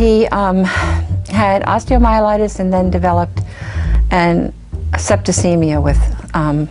He um, had osteomyelitis and then developed an septicemia with um,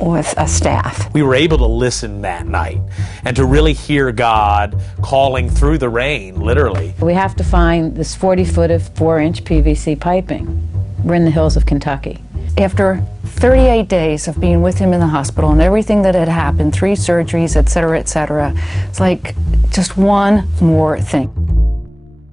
with a staph. We were able to listen that night and to really hear God calling through the rain, literally. We have to find this 40 foot of 4 inch PVC piping. We're in the hills of Kentucky. After 38 days of being with him in the hospital and everything that had happened, three surgeries, et cetera, et cetera, it's like just one more thing.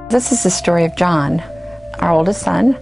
This is the story of John, our oldest son.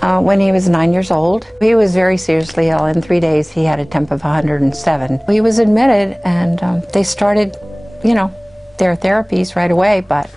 Uh, when he was nine years old, he was very seriously ill. In three days, he had a temp of 107. He was admitted, and um, they started, you know, their therapies right away, but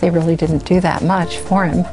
they really didn't do that much for him.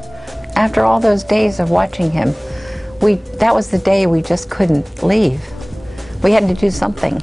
After all those days of watching him, we that was the day we just couldn't leave. We had to do something.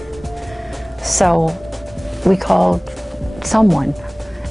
So we called someone,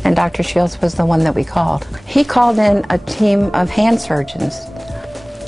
and Dr. Shields was the one that we called. He called in a team of hand surgeons,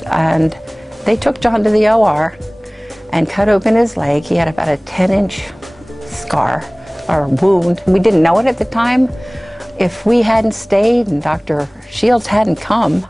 and they took John to the OR and cut open his leg. He had about a 10 inch scar or wound. We didn't know it at the time. If we hadn't stayed and Dr. Shields hadn't come,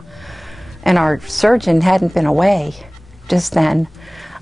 and our surgeon hadn't been away just then,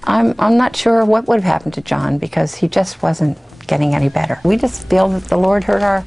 I'm, I'm not sure what would have happened to John because he just wasn't getting any better. We just feel that the Lord heard our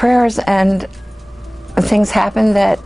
prayers and things happen that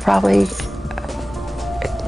probably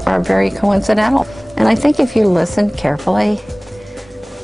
are very coincidental. And I think if you listen carefully,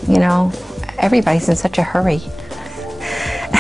you know, everybody's in such a hurry.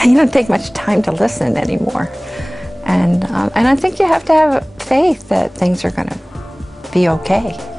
You don't take much time to listen anymore. And, um, and I think you have to have faith that things are going to be okay.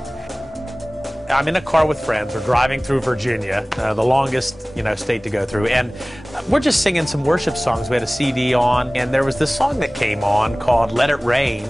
I'm in a car with friends. We're driving through Virginia, uh, the longest you know state to go through, and we're just singing some worship songs. We had a CD on, and there was this song that came on called "Let It Rain,"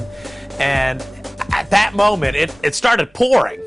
and at that moment, it, it started pouring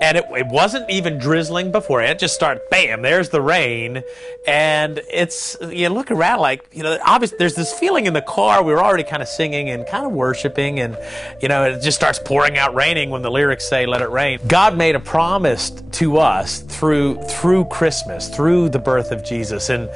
and it, it wasn't even drizzling before. It just started bam there's the rain. And it's you look around like you know obviously there's this feeling in the car we were already kind of singing and kind of worshiping and you know it just starts pouring out raining when the lyrics say let it rain. God made a promise to us through through christmas through the birth of jesus. And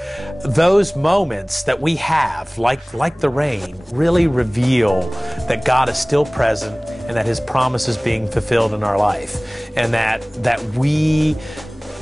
those moments that we have like like the rain really reveal that god is still present and that his promise is being fulfilled in our life. And that that we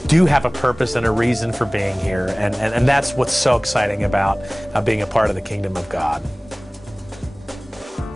do have a purpose and a reason for being here. And, and, and that's what's so exciting about uh, being a part of the kingdom of God.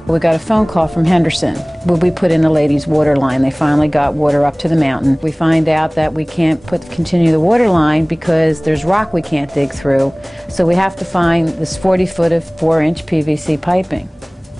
We got a phone call from Henderson. Will we put in a ladies' water line? They finally got water up to the mountain. We find out that we can't put continue the water line because there's rock we can't dig through. So we have to find this 40 foot of 4 inch PVC piping.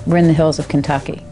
We're in the hills of Kentucky.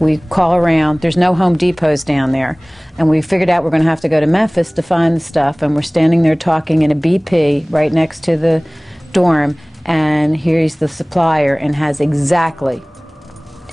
We call around. There's no Home Depots down there. And we figured out we're going to have to go to Memphis to find the stuff. And we're standing there talking in a BP right next to the dorm. And here's the supplier and has exactly,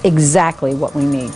exactly what we need.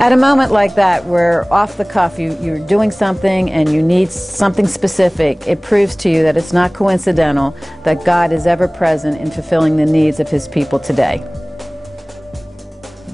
At a moment like that, where off the cuff you, you're doing something and you need something specific, it proves to you that it's not coincidental that God is ever present in fulfilling the needs of His people today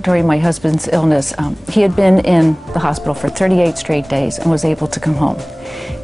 during my husband's illness, um, he had been in the hospital for 38 straight days and was able to come home.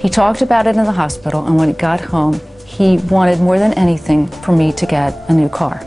He talked about it in the hospital, and when he got home, he wanted more than anything for me to get a new car.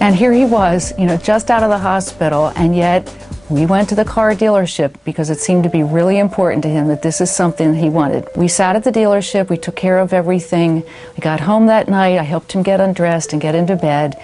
And here he was, you know, just out of the hospital, and yet we went to the car dealership because it seemed to be really important to him that this is something he wanted. We sat at the dealership, we took care of everything. We got home that night, I helped him get undressed and get into bed,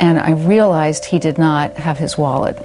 and I realized he did not have his wallet.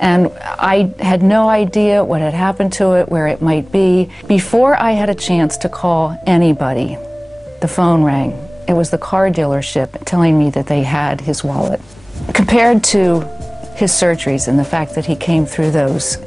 And I had no idea what had happened to it, where it might be. Before I had a chance to call anybody, the phone rang. It was the car dealership telling me that they had his wallet. Compared to his surgeries and the fact that he came through those,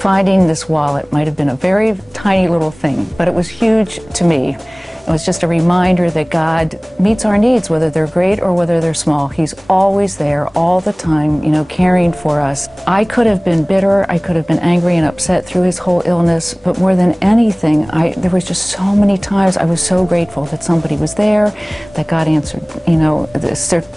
finding this wallet might have been a very tiny little thing, but it was huge to me. It was just a reminder that God meets our needs, whether they're great or whether they're small. He's always there, all the time, you know, caring for us. I could have been bitter, I could have been angry and upset through his whole illness, but more than anything, I there was just so many times I was so grateful that somebody was there, that God answered, you know, this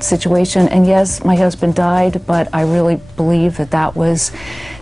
situation. And yes, my husband died, but I really believe that that was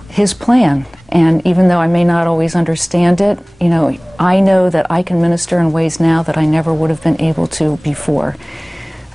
his plan. And even though I may not always understand it, you know, I know that I can minister in ways now that I never would have been able to before.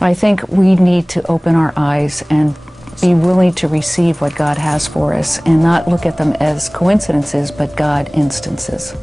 I think we need to open our eyes and be willing to receive what God has for us and not look at them as coincidences, but God instances.